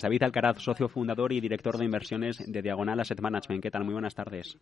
David Alcaraz, socio fundador y director de inversiones de Diagonal Asset Management. ¿Qué tal? Muy buenas tardes.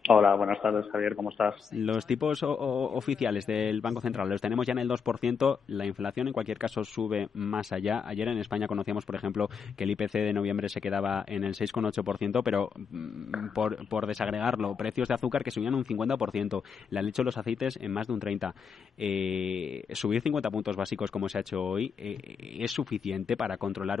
Hola, buenas tardes, Javier, ¿cómo estás? Los tipos oficiales del Banco Central los tenemos ya en el 2%. La inflación, en cualquier caso, sube más allá. Ayer en España conocíamos, por ejemplo, que el IPC de noviembre se quedaba en el 6,8%, pero mm, por, por, desagregarlo, precios de azúcar que subían un 50%, la leche o los aceites en más de un 30%. Eh, subir 50 puntos básicos como se ha hecho hoy, eh, ¿es suficiente para controlar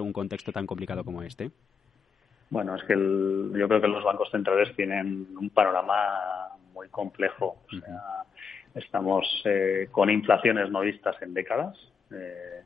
un contexto tan complicado como este? Bueno, es que yo creo que los bancos centrales tienen un panorama muy complejo. O sea, estamos eh, con inflaciones no vistas en décadas eh,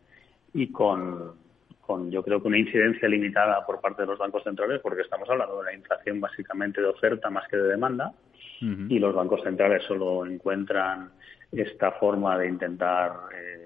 y con, con, yo creo que una incidencia limitada por parte de los bancos centrales, porque estamos hablando de una inflación básicamente de oferta más que de demanda, y los bancos centrales solo encuentran esta forma de intentar eh,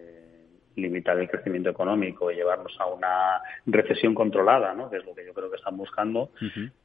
limitar el crecimiento económico y llevarnos a una recesión controlada, ¿no? que es lo que yo creo que están buscando,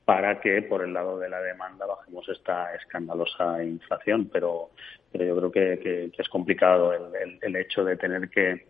para que por el lado de la demanda bajemos esta escandalosa inflación. Pero, pero yo creo que, es complicado el, el, hecho de tener que,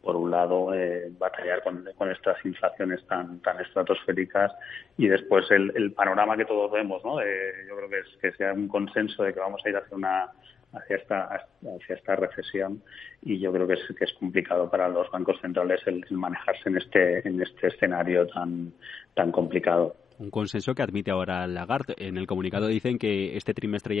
por un lado, eh, batallar con, con, estas inflaciones tan, tan estratosféricas y después el, el panorama que todos vemos. ¿no? yo creo que, es, que sea un consenso de que vamos a ir hacia una hacia esta, hacia esta recesión y yo creo que es, que es complicado para los bancos centrales el, manejarse en este, en este escenario tan, tan complicado. Un consenso que admite ahora Lagarde. En el comunicado dicen que este trimestre y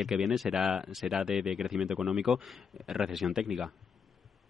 el que viene será, será de, crecimiento económico, recesión técnica.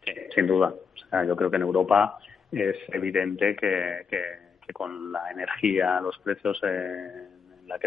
Sí, sin duda. O sea, yo creo que en Europa es evidente que, que, con la energía, los precios eh,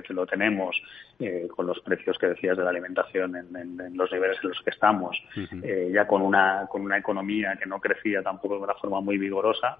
que lo tenemos, eh, con los precios que decías de la alimentación en, los niveles en los que estamos, eh, ya con una, con una economía que no crecía tampoco de una forma muy vigorosa,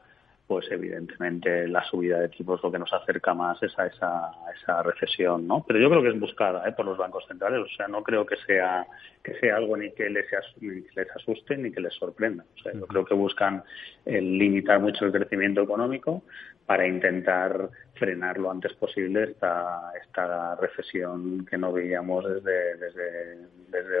pues evidentemente la subida de tipos lo que nos acerca más es a esa, esa recesión, ¿no? Pero yo creo que es buscada ¿eh? por los bancos centrales, o sea, no creo que sea que sea algo ni que les, les asuste ni que les sorprenda. O sea, yo creo que buscan el limitar mucho el crecimiento económico para intentar frenar lo antes posible esta, esta recesión que no veíamos desde, desde, desde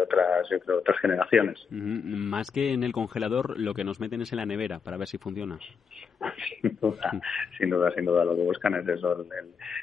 otras, yo creo, otras generaciones. Más que en el congelador, lo que nos meten es en la nevera para ver si funciona. sin duda, sin duda, sin duda. Lo que buscan es eso,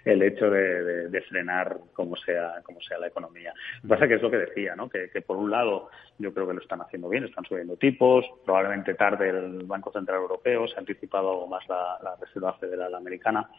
el, hecho de, frenar como sea, como sea la economía. Lo que pasa que es lo que decía, ¿no? Que, que por un lado yo creo que lo están haciendo bien, están subiendo tipos, probablemente tarde el Banco Central Europeo, se ha anticipado algo más la, Reserva Federal Americana,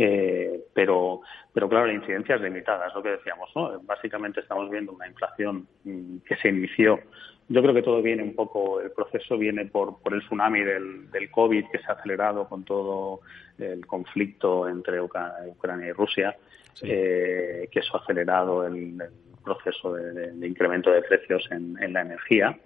eh, pero, pero claro, la incidencia es limitada, es lo que decíamos, ¿no? Básicamente estamos viendo una inflación mm, que se inició yo creo que todo viene un poco, el proceso viene por, por el tsunami del, del COVID que se ha acelerado con todo el conflicto entre Ucrania y Rusia, eh, que eso ha acelerado el proceso de, incremento de precios en, la energía.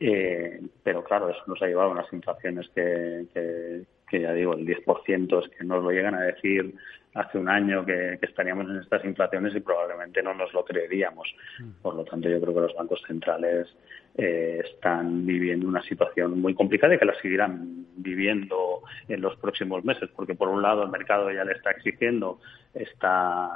Eh, pero claro, eso nos ha llevado a unas inflaciones que, que, ya digo, el 10% es que nos lo llegan a decir hace un año que, estaríamos en estas inflaciones y probablemente no nos lo creeríamos. Mm. Por lo tanto, yo creo que los bancos centrales eh, están viviendo una situación muy complicada y que la seguirán viviendo en los próximos meses, porque por un lado el mercado ya le está exigiendo está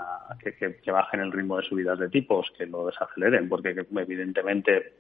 que, que, bajen el ritmo de subidas de tipos, que lo desaceleren, porque evidentemente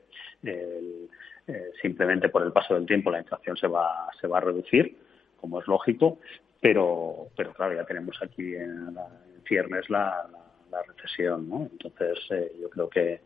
eh, simplemente por el paso del tiempo la inflación se va, se va a reducir, como es lógico, pero, pero claro, ya tenemos aquí en, ciernes la, la, recesión, ¿no? Entonces, eh, yo creo que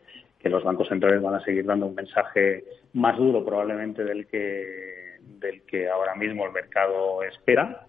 los bancos centrales van a seguir dando un mensaje más duro probablemente del que del que ahora mismo el mercado espera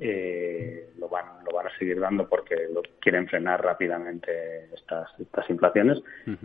eh, lo van lo van a seguir dando porque lo quieren frenar rápidamente estas estas inflaciones.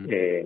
Eh,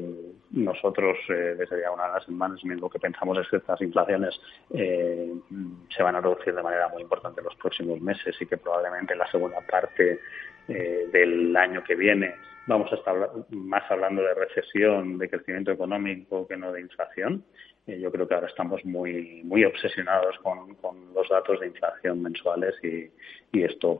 nosotros eh, desde una de las semanas lo que pensamos es que estas inflaciones se van a reducir de manera muy importante en los próximos meses y que probablemente en la segunda parte del año que viene vamos a estar más hablando de recesión, de crecimiento económico que no de inflación. Yo creo que ahora estamos muy muy obsesionados con, con los datos de inflación mensuales y, y, esto,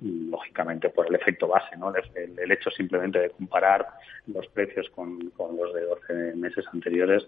lógicamente, por el efecto base, ¿no? El, el hecho simplemente de comparar los precios con, con, los de 12 meses anteriores,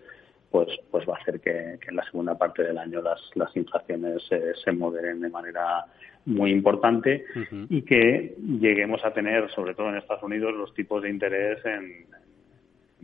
pues, pues va a hacer que, que en la segunda parte del año las, las inflaciones se moderen de manera muy importante y que lleguemos a tener, sobre todo en Estados Unidos, los tipos de interés en,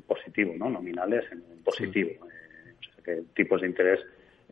positivo, ¿no? Nominales en, positivo. Que tipos de interés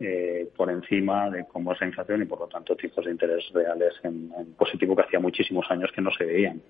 eh, por encima de cómo es la inflación y por lo tanto tipos de interés reales en, positivo que hacía muchísimos años que no se veían.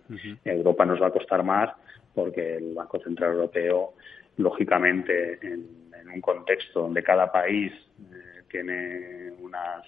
Europa nos va a costar más porque el Banco Central Europeo, lógicamente, en, un contexto donde cada país eh, tiene unas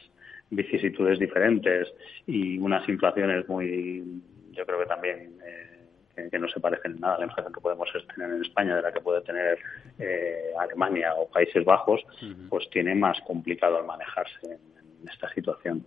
vicisitudes diferentes y unas inflaciones muy, yo creo que también eh, que, no se parecen nada a la inflación que podemos tener en España de la que puede tener eh, Alemania o Países Bajos, pues tiene más complicado el manejarse en, esta situación.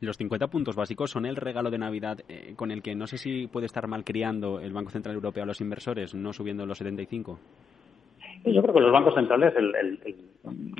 Los 50 puntos básicos son el regalo de Navidad eh, con el que no sé si puede estar mal criando el Banco Central Europeo a los inversores, no subiendo los 75. Yo creo que los bancos centrales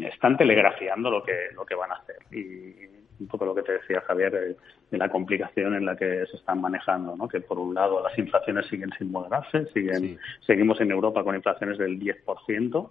están telegrafiando lo que, lo que van a hacer. Y un poco lo que te decía Javier de, la complicación en la que se están manejando, ¿no? que por un lado las inflaciones siguen sin moderarse, siguen, seguimos en Europa con inflaciones del 10%,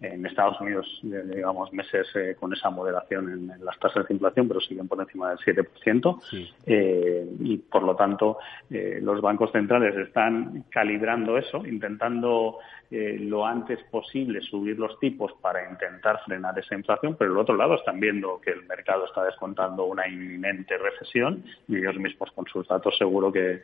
en Estados Unidos digamos meses eh, con esa moderación en, las tasas de inflación, pero siguen por encima del 7%. Eh, y por lo tanto, eh, los bancos centrales están calibrando eso, intentando lo antes posible subir los tipos para intentar frenar esa inflación, pero por otro lado están viendo que el mercado está descontando una inminente recesión y ellos mismos con sus datos seguro que,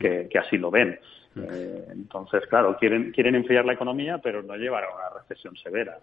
que así lo ven. Eh, entonces, claro, quieren, quieren enfriar la economía, pero no llevar a una recesión severa.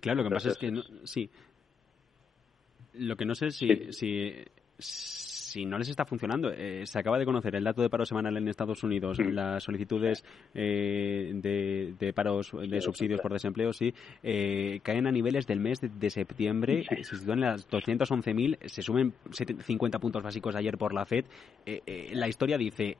Claro, lo que pasa es que, sí. Lo que no sé si, si si no les está funcionando. Eh, se acaba de conocer el dato de paro semanal en Estados Unidos, las solicitudes eh, de, paros de subsidios por desempleo, sí, eh, caen a niveles del mes de, septiembre, se sitúan en las 211.000, se suben 50 puntos básicos ayer por la FED. la historia dice,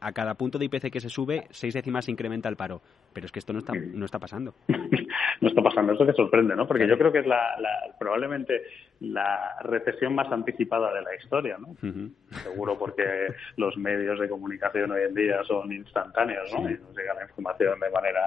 a cada punto de IPC que se sube, seis décimas se incrementa el paro. Pero es que esto no está, no está pasando. no está pasando, eso te sorprende, ¿no? Porque yo creo que es la, probablemente la recesión más anticipada de la historia, ¿no? Seguro porque los medios de comunicación hoy en día son instantáneos, ¿no? Y nos llega la información de manera,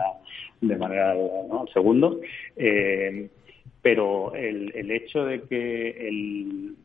de manera, ¿no? segundo. Eh, pero el, el hecho de que el,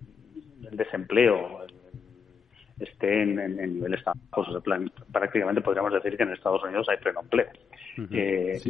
desempleo esté en, en, niveles tan bajos, prácticamente podríamos decir que en Estados Unidos hay pleno empleo. Eh,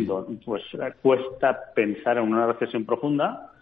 pues cuesta pensar en una recesión profunda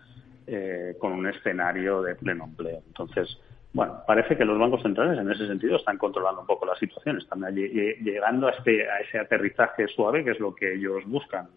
eh, con un escenario de pleno empleo. Entonces, bueno, parece que los bancos centrales en ese sentido están controlando un poco la situación, están llegando a, este, a ese aterrizaje suave que es lo que ellos buscan,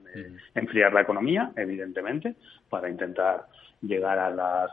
enfriar la economía, evidentemente, para intentar llegar a las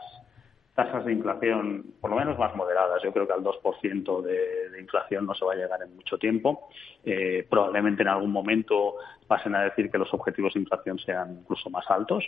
tasas de inflación por lo menos más moderadas. Yo creo que al 2% de, de inflación no se va a llegar en mucho tiempo. Eh, probablemente en algún momento pasen a decir que los objetivos de inflación sean incluso más altos.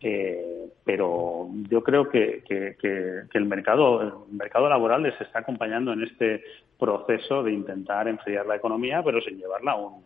Eh, pero yo creo que, el mercado el mercado laboral les está acompañando en este proceso de intentar enfriar la economía, pero sin llevarla a un,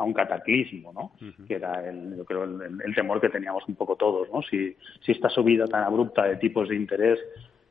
a un cataclismo, ¿no? Que era el, yo creo el, temor que teníamos un poco todos, ¿no? Si, si esta subida tan abrupta de tipos de interés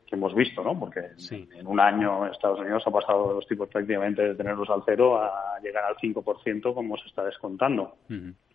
que hemos visto, ¿no? Porque en, un año Estados Unidos ha pasado los tipos prácticamente de tenerlos al cero a llegar al 5% como se está descontando.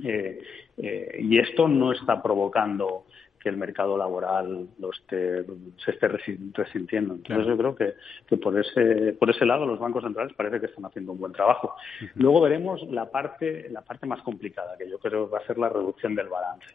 Eh, eh, y esto no está provocando que el mercado laboral lo esté, se esté resintiendo. Entonces yo creo que, que, por ese por ese lado los bancos centrales parece que están haciendo un buen trabajo. Luego veremos la parte la parte más complicada, que yo creo va a ser la reducción del balance.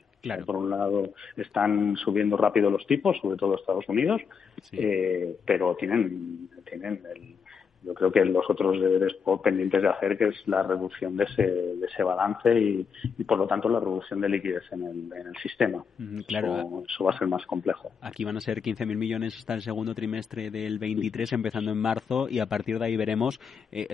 Por un lado están subiendo rápido los tipos, sobre todo Estados Unidos, eh, pero tienen tienen el, yo creo que los otros deberes pendientes de hacer, que es la reducción de ese, de ese balance y, por lo tanto, la reducción de liquidez en el, en el sistema. claro. Eso, va a ser más complejo. Aquí van a ser 15.000 millones hasta el segundo trimestre del 23, empezando en marzo, y a partir de ahí veremos eh,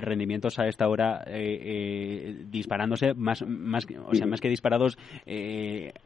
rendimientos a esta hora eh, eh, disparándose, más, más, o sea, más que disparados,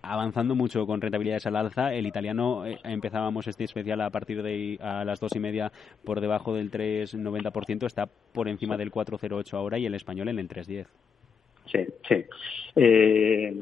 avanzando mucho con rentabilidades al alza. El italiano empezábamos este especial a partir de a las dos y media por debajo del 3,90% está por encima del 4,08 ahora y el español en el 3,10. Sí, sí. Eh,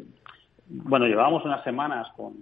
bueno, llevábamos unas semanas con,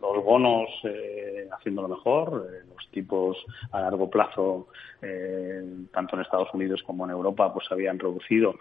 los bonos eh, haciendo lo mejor, eh, los tipos a largo plazo, eh, tanto en Estados Unidos como en Europa, pues se habían reducido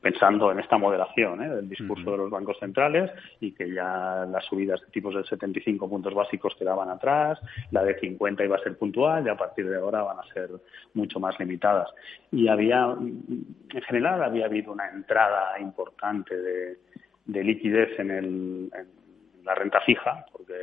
pensando en esta moderación del discurso de los bancos centrales y que ya las subidas de tipos de 75 puntos básicos quedaban atrás, la de 50 iba a ser puntual y a partir de ahora van a ser mucho más limitadas. Y había, en general, había habido una entrada importante de de liquidez en el, la renta fija, porque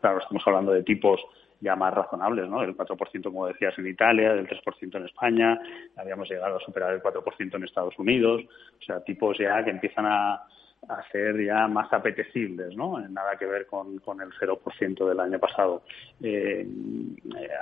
claro, estamos hablando de tipos ya más razonables, ¿no? Del 4%, como decías, en Italia, del 3% en España, habíamos llegado a superar el 4% en Estados Unidos, o sea, tipos ya que empiezan a, a ser ya más apetecibles, ¿no? Nada que ver con, con el 0% del año pasado. Eh,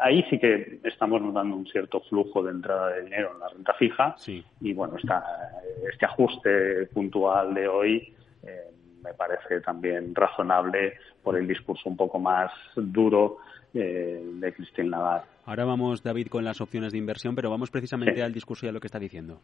ahí sí que estamos notando un cierto flujo de entrada de dinero en la renta fija y, bueno, está, este ajuste puntual de hoy eh, me parece también razonable por el discurso un poco más duro eh, de Christine Lagarde. Ahora vamos, David, con las opciones de inversión, pero vamos precisamente al discurso y a lo que está diciendo.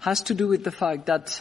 has to do with the fact that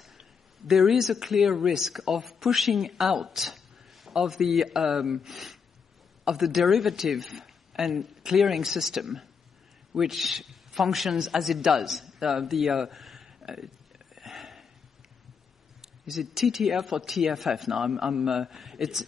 there is a clear risk of pushing out of the um, of the derivative and clearing system, which functions as it does. Uh, the uh, uh, is it TTF or TFF now? I'm, I'm uh, it's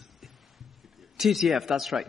TTF. That's right.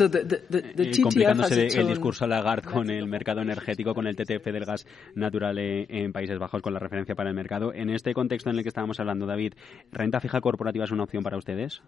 Eh, complicándose el discurso a Lagarde con el mercado energético, con el TTF del gas natural en Países Bajos, con la referencia para el mercado. En este contexto en el que estábamos hablando, David, ¿renta fija corporativa es una opción para ustedes?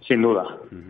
Sin duda.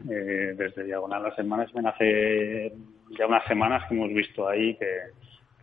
Eh, desde Diagonal las semanas, hace ya unas semanas que hemos visto ahí que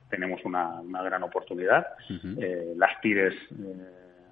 tenemos una, gran oportunidad. Eh, las tires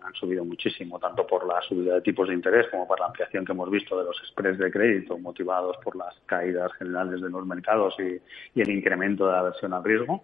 han subido muchísimo, tanto por la subida de tipos de interés como por la ampliación que hemos visto de los spreads de crédito motivados por las caídas generales de los mercados y, el incremento de la aversión al riesgo.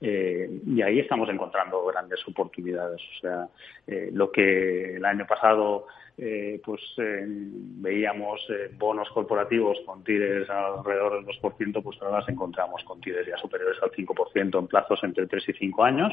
Eh, y ahí estamos encontrando grandes oportunidades. O sea, eh, lo que el año pasado eh, pues veíamos bonos corporativos con tires alrededor del 2%, pues ahora las encontramos con tires ya superiores al 5% en plazos entre 3 y 5 años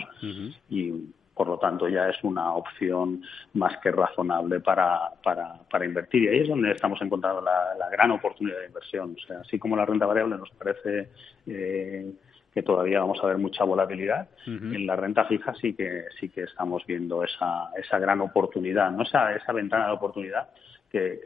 y por lo tanto ya es una opción más que razonable para, para, para invertir. Y ahí es donde estamos encontrando la, gran oportunidad de inversión. O sea, así como la renta variable nos parece eh, que todavía vamos a ver mucha volatilidad, en la renta fija sí que sí que estamos viendo esa, esa gran oportunidad, ¿no? esa, esa ventana de oportunidad que,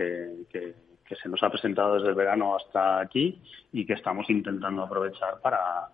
que, que se nos ha presentado desde el verano hasta aquí y que estamos intentando aprovechar para,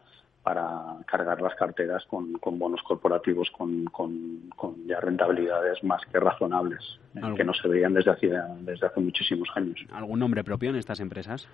para cargar las carteras con, bonos corporativos con, con, ya rentabilidades más que razonables, eh, que no se veían desde hace, desde hace muchísimos años. ¿Algún nombre propio en estas empresas?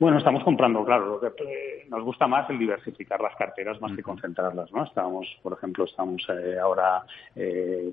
Bueno, estamos comprando, claro, lo que eh, nos gusta más el diversificar las carteras más que concentrarlas, ¿no? Estamos, por ejemplo, estamos eh, ahora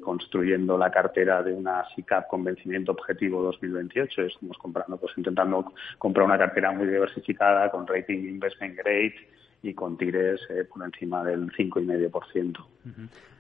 construyendo la cartera de una SICAP con vencimiento objetivo 2028. Estamos comprando, pues intentando comprar una cartera muy diversificada con rating investment grade, y con Tigres eh, por encima del 5,5%.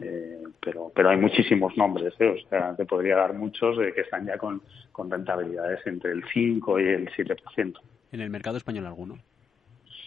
eh, pero, pero hay muchísimos nombres, ¿eh? o sea, te podría dar muchos eh, que están ya con, con rentabilidades entre el 5 y el 7%. ¿En el mercado español alguno?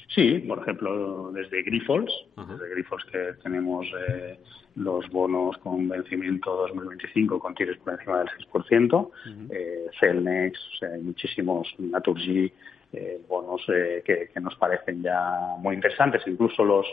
Sí, por ejemplo, desde Grifols, desde Grifols que tenemos eh, los bonos con vencimiento 2025 con tires por encima del 6%, eh, Celnex, o sea, hay muchísimos, Naturgy, eh, bonos eh, que, nos parecen ya muy interesantes, incluso los,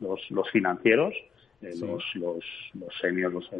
los, financieros, eh, los, los, los seniors, los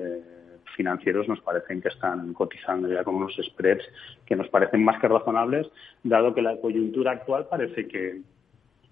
financieros nos parecen que están cotizando ya con unos spreads que nos parecen más que razonables, dado que la coyuntura actual parece que,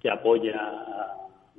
que apoya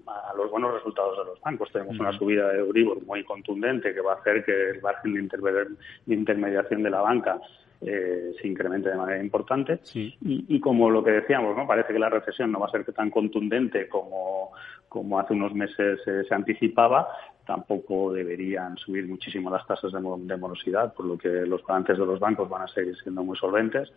a los buenos resultados de los bancos. Tenemos una subida de Euribor muy contundente que va a hacer que el margen de intermediación de la banca eh, se incremente de manera importante. Y, como lo que decíamos, ¿no? parece que la recesión no va a ser tan contundente como, como hace unos meses eh, se anticipaba, tampoco deberían subir muchísimo las tasas de, morosidad, por lo que los balances de los bancos van a seguir siendo muy solventes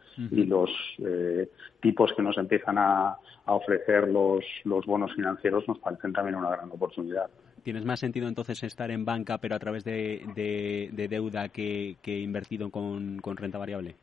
y los eh, tipos que nos empiezan a, a ofrecer los, los bonos financieros nos parecen también una gran oportunidad. ¿Tienes más sentido entonces estar en banca pero a través de, deuda que, invertido con, renta variable?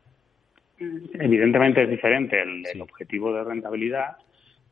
Evidentemente es diferente el, objetivo de rentabilidad,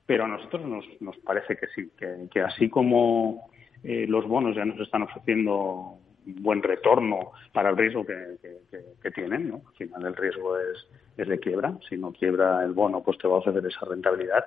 pero a nosotros nos, nos parece que sí, que, así como eh, los bonos ya nos están ofreciendo un buen retorno para el riesgo que, tienen, ¿no? Al final el riesgo es, es de quiebra, si no quiebra el bono pues te va a ofrecer esa rentabilidad.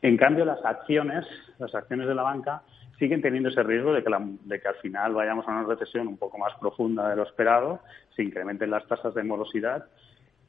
En cambio las acciones, las acciones de la banca siguen teniendo ese riesgo de que, de que al final vayamos a una recesión un poco más profunda de lo esperado, se incrementen las tasas de morosidad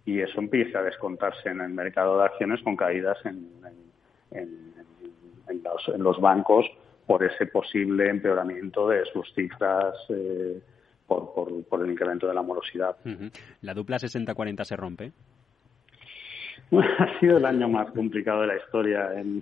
y eso empieza a descontarse en el mercado de acciones con caídas en, los, bancos por ese posible empeoramiento de sus cifras eh, por, por, el incremento de la morosidad. ¿La dupla 60-40 se rompe? ha sido el año más complicado de la historia en,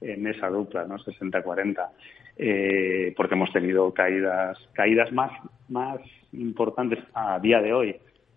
en esa dupla, ¿no? 60-40, eh, porque hemos tenido caídas, caídas más, más importantes a día de hoy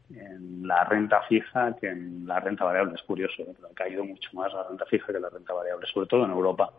en la renta fija que en la renta variable. Es curioso, ¿eh? ha caído mucho más la renta fija que la renta variable, sobre todo en Europa.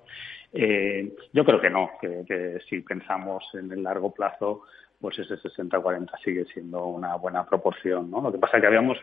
Eh, yo creo que no, que, que, si pensamos en el largo plazo, pues ese 60-40 sigue siendo una buena proporción. ¿no? Lo que pasa es que habíamos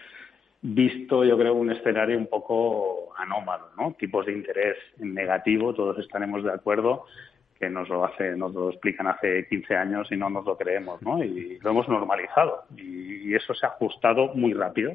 visto, yo creo, un escenario un poco anómalo, ¿no? Tipos de interés negativo, todos estaremos de acuerdo, que nos lo hace, nos lo explican hace 15 años y no nos lo creemos, ¿no? Y lo hemos normalizado y, eso se ha ajustado muy rápido.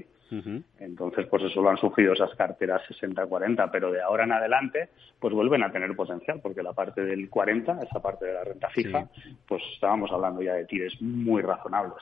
Entonces, pues eso lo han sufrido esas carteras 60-40, pero de ahora en adelante, pues vuelven a tener potencial, porque la parte del 40, esa parte de la renta fija, pues estábamos hablando ya de tires muy razonables.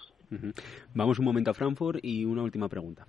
Vamos un momento a Frankfurt y una última pregunta.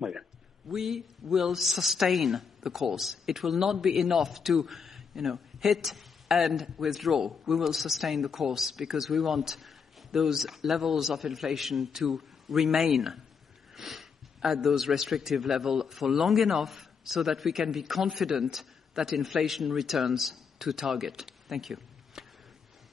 Muy bien. We will sustain the course. It will not be enough to, you know, hit and withdraw. We will sustain the course because we want those levels of inflation to remain at those restrictive level for long enough so that we can be confident that inflation returns to target. Thank you.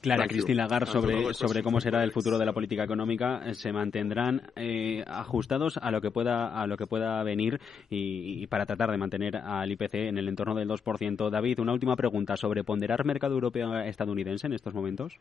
Clara Cristina Lagarde sobre, sobre cómo será el futuro de la política económica eh, se mantendrán eh, ajustados a lo que pueda a lo que pueda venir y, para tratar de mantener al IPC en el entorno del 2%. David, una última pregunta sobre ponderar mercado europeo estadounidense en estos momentos.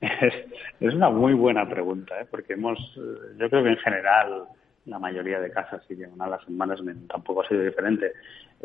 Es, una muy buena pregunta, ¿eh? porque hemos, yo creo que en general la mayoría de casas y en las semanas tampoco ha sido diferente.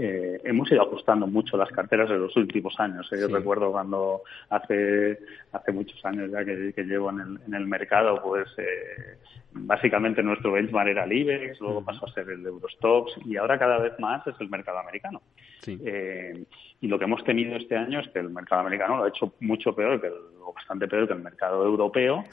Eh, hemos ido ajustando mucho las carteras en los últimos años. ¿eh? Yo recuerdo cuando hace hace muchos años ya que, llevo en el, en el, mercado, pues eh, básicamente nuestro benchmark era el IBEX, luego pasó a ser el Eurostox y ahora cada vez más es el mercado americano. Eh, y lo que hemos tenido este año es que el mercado americano lo ha hecho mucho peor, que el, o bastante peor que el mercado europeo,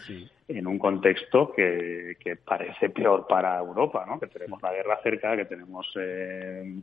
en un contexto que, que, parece peor para Europa, ¿no? que tenemos la guerra cerca, que tenemos eh,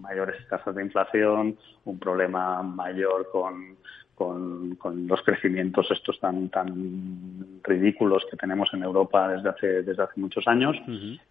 mayores tasas de inflación, un problema mayor con, con, los crecimientos estos tan tan ridículos que tenemos en Europa desde hace desde hace muchos años.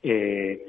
Eh,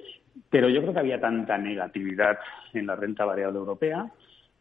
pero yo creo que había tanta negatividad en la renta variable europea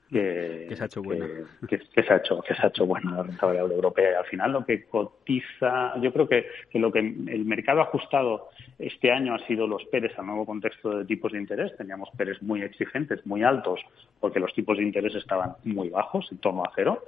que, se ha hecho buena. Que, se ha hecho, que se ha hecho buena la renta variable europea. Y al final lo que cotiza, yo creo que, que lo que el mercado ha ajustado este año ha sido los PERES al nuevo contexto de tipos de interés. Teníamos PERES muy exigentes, muy altos, porque los tipos de interés estaban muy bajos, en torno a cero.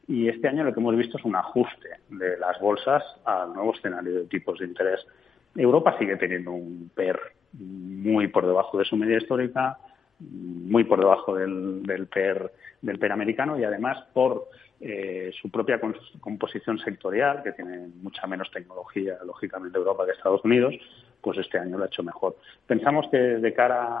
Y este año lo que hemos visto es un ajuste de las bolsas al nuevo escenario de tipos de interés. Europa sigue teniendo un PER muy por debajo de su media histórica, muy por debajo del, del PER del PER americano y además por eh, su propia composición sectorial, que tiene mucha menos tecnología, lógicamente, Europa que Estados Unidos, pues este año lo ha hecho mejor. Pensamos que de cara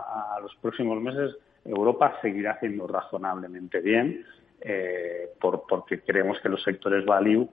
a los próximos meses Europa seguirá haciendo razonablemente bien, eh, por, porque creemos que los sectores value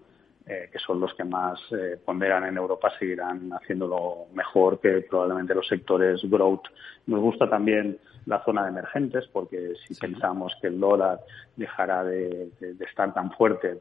eh, que son los que más eh, ponderan en Europa, seguirán haciéndolo mejor que probablemente los sectores growth. Nos gusta también la zona de emergentes, porque si pensamos que el dólar dejará de, estar tan fuerte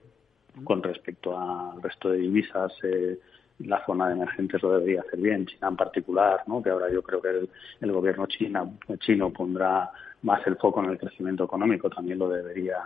con respecto al resto de divisas, eh, la zona de emergentes lo debería hacer bien, China en particular, ¿no? que ahora yo creo que el, gobierno china, chino pondrá más el foco en el crecimiento económico, también lo debería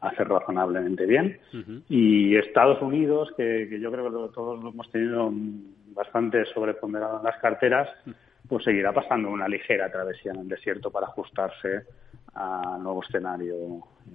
hacer razonablemente bien. Y Estados Unidos, que, yo creo que todos lo hemos tenido bastante sobreponderado en las carteras, pues seguirá pasando una ligera travesía en el desierto para ajustarse al nuevo escenario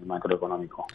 macroeconómico.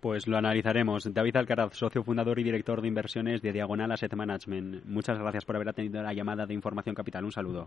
Pues lo analizaremos. David Alcaraz, socio fundador y director de inversiones de Diagonal Asset Management. Muchas gracias por haber atendido la llamada de Información Capital. Un saludo.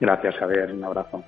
Gracias, Javier. Un abrazo.